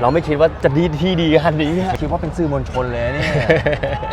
เราไม่คิดว่าจะดีที่ดีขนาดนี้อะคิดว่าเป็นสื่อมวลชนเลยเนี่ย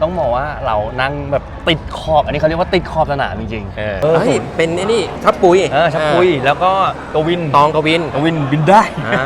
ต้องบอกว่าเรานั่งแบบติดขอบ อันนี้เขาเรียกว่าติดขอบสนามจริงๆเออเออเฮ้ยเป็นไอ้นี่ทับปุยเออชักปุยแล้วก็กวินตองกวินกวินบินได้อ่า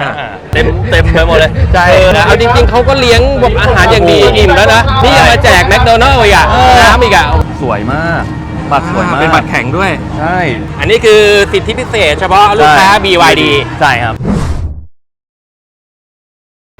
เต็มเต็มไปหมดเลยใช่นะเอาจริงๆเขาก็เลี้ยงพวกอาหารอย่างดีอิ่มแล้วนะนี่ยังมาแจกแมคโดนัลล์อีกอะเออน้ำอีกอะสวยมากบัตรสวยมากเป็นบัตรแข็งด้วย ใช่ อันนี้คือสิทธิพิเศษเฉพาะลูกค้า BYD ใช่ครับ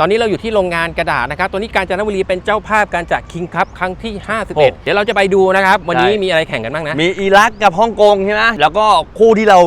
ตอนนี้เราอยู่ที่โรงงานกระดาษนะครับตัวนี้กาญจนบุรีเป็นเจ้าภาพการจัดคิงคัพครั้งที่ 51 เดี๋ยวเราจะไปดูนะครับ วันนี้ใช่มีอะไรแข่งกันบ้างนะ มีอิรักกับฮ่องกงใช่ไหมแล้วก็คู่ที่เรา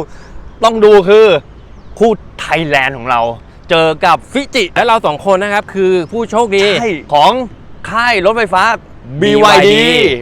ต้องดูคือคู่ไทยแลนด์ของเรา เจอกับฟิจิ และเราสองคนนะครับ คือผู้โชคดีใช่ของค่ายรถไฟฟ้า BYD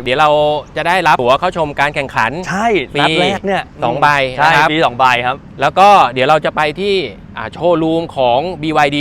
เดี๋ยวเราจะได้รับตั๋วเข้าชมการแข่งขัน ใช่ฟรีนัดแรกเนี่ยสองใบใช่นะครับปีสองใบครับ แล้วก็เดี๋ยวเราจะไปที่อ่าโชว์รูมของ BYD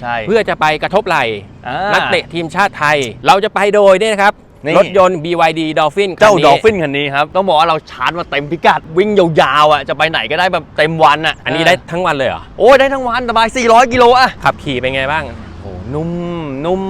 ใช่ เพื่อจะไปกระทบไหล่อ่านักเตะทีมชาติไทย เราจะไปโดยเนี่ยนะครับ นี่ รถยนต์ BYD Dolphin เจ้าคันนี้ดอลฟินคันนี้ครับ ต้องบอกว่าเราชาร์จมาเต็มพิกัดวิ่งยาวๆอะจะไปไหนก็ได้แบบเต็มวันอะอันนี้ได้ทั้งวันเลยเหรอ โอ้ยได้ทั้งวันสบาย 400 กิโลอะ ขับขี่เป็นไงบ้าง โอ้นุ่มนุ่ม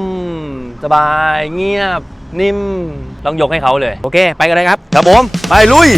สบาย เงียบ นิ่ม ต้องยกให้เขาเลย โอเค ไปกันเลยครับ ครับผม ไปลุย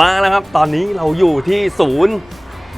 มาแล้วครับ ตอนนี้เราอยู่ที่ศูนย์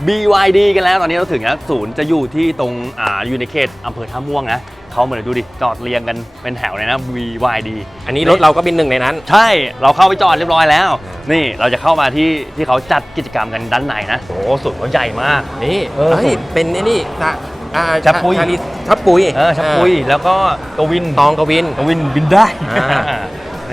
BYD กันแล้ว ตอนนี้เราถึงแล้วศูนย์จะอยู่ที่ตรงอ่าอยู่ในเขตอำเภอท่าม่วงนะเขาเหมือนดูดิ จอดเรียงกันเป็นแถวเลยนะ BYD อันนี้รถเราก็เป็นหนึ่งในนั้น ใช่ เราเข้าไปจอดเรียบร้อยแล้ว นี่เราจะเข้ามาที่ที่เขาจัดกิจกรรมกันด้านในนะ โอ้โหสุดเขาใหญ่มาก นี่เออ เฮ้ยเป็นไอ้นี่ตะอ่าชับปุยชาลีชับปุยเออชักปุยแล้วก็กวินตองกวิน กวินบินได้ อ่า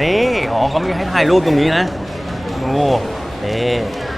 นี่ อ๋อเขามีให้ถ่ายรูปตรงนี้นะ โอ้ นี่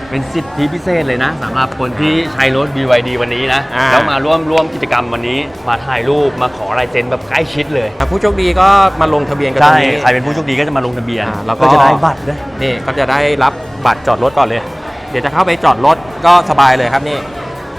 เป็นสิทธิพิเศษเลยนะสำหรับคนที่ใช้รถ BYD วันนี้นะ อ่า แล้วมาร่วมร่วมกิจกรรมวันนี้ มาถ่ายรูปมาขอลายเซ็นแบบใกล้ชิดเลยอะผู้โชคดีก็มาลงทะเบียนกันตรใช่งนี้ ใครเป็นผู้โชคดีก็จะมาลงทะเบียนอ่าแล้วก็ก็จะได้บัตรด้วย นี่ก็จะได้รับบัตรจอดรถก่อนเลย เดี๋ยวจะเข้าไปจอดรถก็สบายเลยครับนี่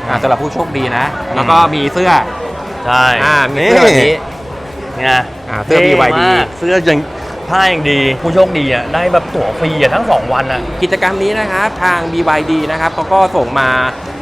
อ่าสำหรับผู้โชคดีนะ แล้วก็มีเสื้อใช่อ่ามีเสื้อแบบนี้เนี่ยอ่าเสื้อท่ BYD มากเสื้อยัง ผ้าอย่างดี ผู้โชคดีอะได้แบบตั๋วฟรีอะทั้งสองวันอะ กิจกรรมนี้นะครับทาง BYD นะครับเขาก็ส่งมา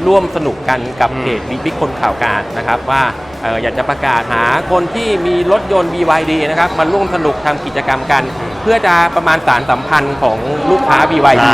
ร่วมสนุกกันกับอืมเพจบิ๊กบิ๊กคนข่าวการนะครับว่าเอ่ออยากจะประกาศหาคนที่มีรถยนต์ BYD นะครับมาร่วมสนุกทำกิจกรรมกัน เพื่อจะประมาณสารสัมพันธ์ของลูกค้า BYD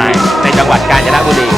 ในจังหวัดกาญจนบุรี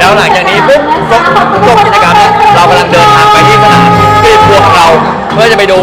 แล้วหลังจากนี้ปุ๊บจบจบกิจกรรมเนี่ยเรากำลังเดินทางไปที่สนามกีฬาของเรา เพื่อจะไปดู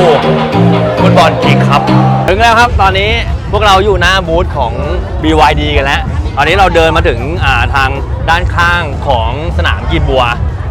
ฟุตบอลคิงครับ ถึงแล้วครับตอนนี้พวกเราอยู่หน้าบูธของ BYD กันแล้ว ตอนนี้เราเดินมาถึงอ่าทางด้านข้างของสนามกีบัว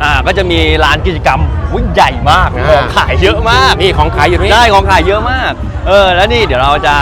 อ่าก็จะมีร้านกิจกรรมอุ๊ยใหญ่มากอ่าของขายเยอะมากนี่ของขายอยู่นี่ได้ของขายเยอะมาก เออ แล้วนี่เดี๋ยวเราจะ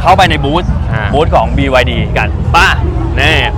เข้าไปในบูธอ่า บูธของ BYD กันป้าแน่ไปคนคนเยอะ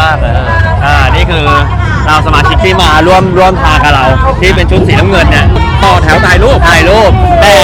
มากเลยอ่า นี่คือเราสมาชิกที่มาร่วมร่วมทางกับเรา ที่เป็นชุดสีน้ำเงินเนี่ยต่อแถวถ่ายรูปถ่ายรูป แต่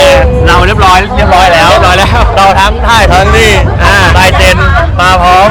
เราเรียบร้อยเรียบร้อยแล้วเรียบร้อยแล้ว เราทั้งถ่ายทั้งนี่อ่าลายเซ็นมาพร้อม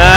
อ่า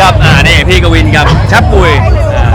กับอ่านี่พี่กวินกับชับปุยอ่า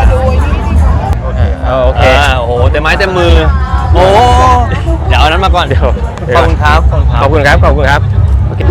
โอเคอ่าโอ้โหเต็มไม้เต็มมือ โอ้เดี๋ยวเอานั้นมาก่อนเดี๋ยวขอบคุณครับขอบคุณครับ ขอบคุณครับ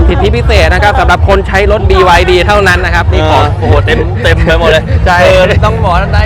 สิทธิพิเศษนะครับสำหรับคนใช้รถ BYD เท่านั้นนะครับนี่นี่ขขอองงโอ้โหเต็มเต็มไปหมดเลยใช่เออต้องบอกว่าได้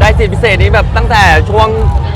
ได้สิทธิพิเศษนี้แบบตั้งแต่ช่วง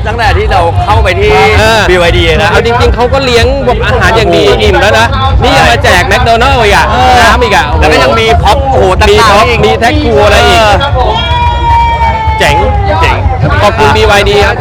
ตั้งแต่ที่เราเข้าไปที่ เออ BYD นะ เอาจริงๆเขาก็เลี้ยงพวกอาหารอย่างดีอิ่มแล้วนะนี่ยังมาแจกแมคโดนัลล์อีกอะเออ น้ำอีกอะแล้วก็ยังมีพ็อปโอ้โหต่างๆมีพ็อปอีกมีแท็กทูอะไรอีกเจ๋งเจ๋ง ขอบคุณ BYD ครับ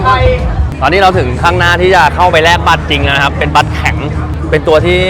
ตอนนี้เราถึงข้างหน้าที่จะเข้าไปแลกบัตรจริงแล้วนะครับ เป็นบัตรแข็ง เป็นตัวที่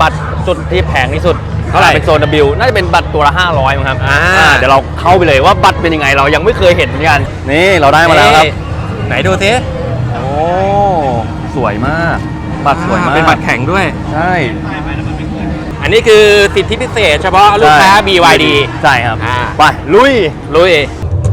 บัตร จุดที่แพงที่สุดเท่าไหร่เป็นโซน W น่าจะเป็นบัตรตัวละ 500มั้งครับอ่าอ่าเดี๋ยวเราเข้าไปเลยว่าบัตรเป็นยังไงเรายังไม่เคยเห็นเหมือนกันนี่เราได้มาแล้วครับ ไหนดูซิโอ้สวยมาก บัตรสวยมากเป็นบัตรแข็งด้วยใช่อันนี้คือสิทธิพิเศษเฉพาะลูกค้า BYD ใช่ครับอ่าไปลุยลุย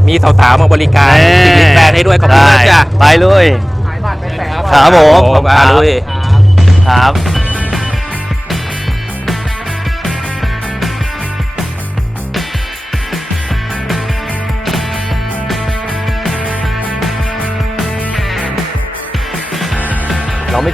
มีสาวๆมาบริการติดลิฟต์แฟนให้ด้วยขอบคุณมากจ้ะไปเลยครับผมผมอาลุยครับเราไม่คิ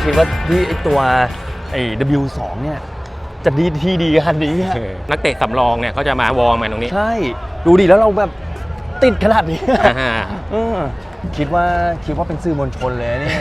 ดว่าที่ไอตัวไอ้ W2 เนี่ยจะดีที่ดีขนาดนี้อะนักเตะสำรองเนี่ยเขาจะมาวอร์มกันตรงนี้ ใช่ดูดิแล้วเราแบบติดขนาดนี้อ่าเออคิดว่าคิดว่าเป็นสื่อมวลชนเลยเนี่ย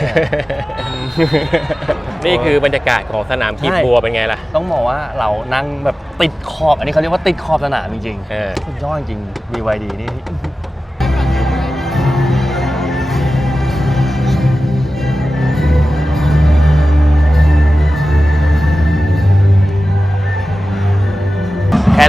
นี่คือบรรยากาศของสนามกีบใช่บัวเป็นไงล่ะต้องบอกว่าเรานั่งแบบติดขอบ อันนี้เขาเรียกว่าติดขอบสนามจริงเออ ๆสุดยอดจริง BYD นี่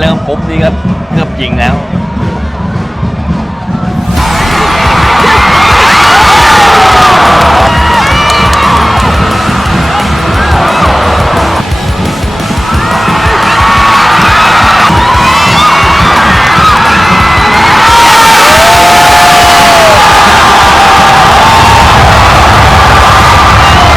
เริ่มปุ๊บนี่ก็เกือบยิงแล้ว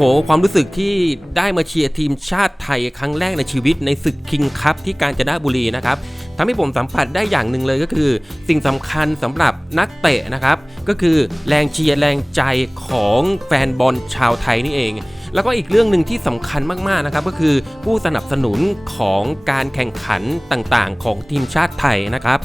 โอ้โห ความรู้สึกที่ได้มาเชียร์ทีมชาติไทยครั้งแรกในชีวิตในศึกคิงคัพที่กาญจนบุรีนะครับทำให้ผมสัมผัสได้อย่างหนึ่งเลยก็คือ สิ่งสำคัญสำหรับนักเตะนะครับ ก็คือแรงเชียร์แรงใจของแฟนบอลชาวไทยนี่เองแล้วก็อีกเรื่องหนึ่งที่สำคัญมากๆนะครับก็คือผู้สนับสนุนของการแข่งขันต่างๆ ของทีมชาติไทยนะครับ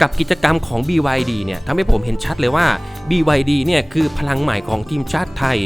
กับกิจกรรมของ BYD เนี่ยทำให้ผมเห็นชัดเลยว่า BYD เนี่ยคือพลังใหม่ของทีมชาติไทย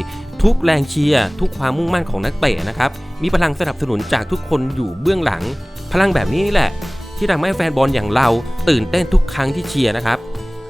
ทุกแรงเชียร์ทุกความมุ่งมั่นของนักเตะนะครับมีพลังสนับสนุนจากทุกคนอยู่เบื้องหลัง พลังแบบนี้แหละ ที่ทำให้แฟนบอลอย่างเราตื่นเต้นทุกครั้งที่เชียร์นะครับ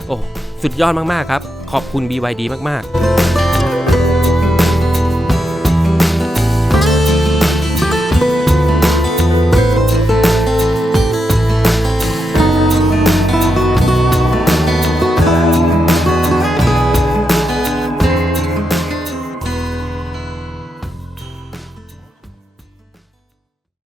โอ้สุดยอดมากๆครับ ขอบคุณ BYD มากๆ